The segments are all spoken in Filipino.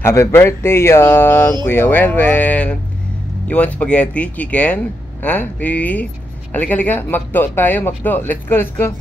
Happy birthday, Young! Kuya Welwel! You want spaghetti, chicken? Ha, baby? Halika, halika. Makdo tayo, makdo. Let's go, let's go.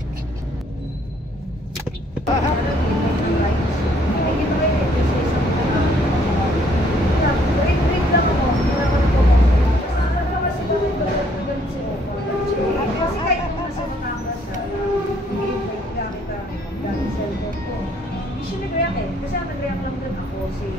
Kasi ang nag-react lang din ako si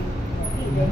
Eden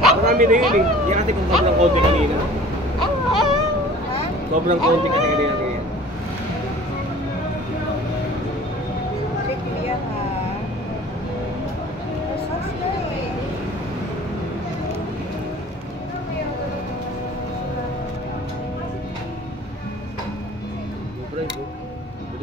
Marami na yun eh. Yung ate kung sobrang konti kanina. Sobrang konti kasi kanina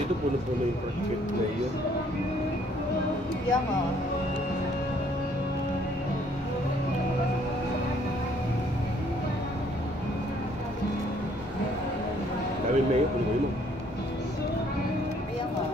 Dito puno-puno yung project na yun. Yang ah. Dami na yun, puno-puno. Yang ah.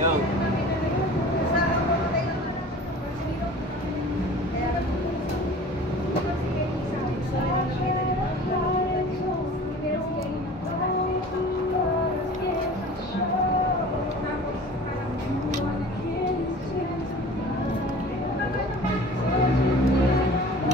Yan. Gravy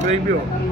Grêmio.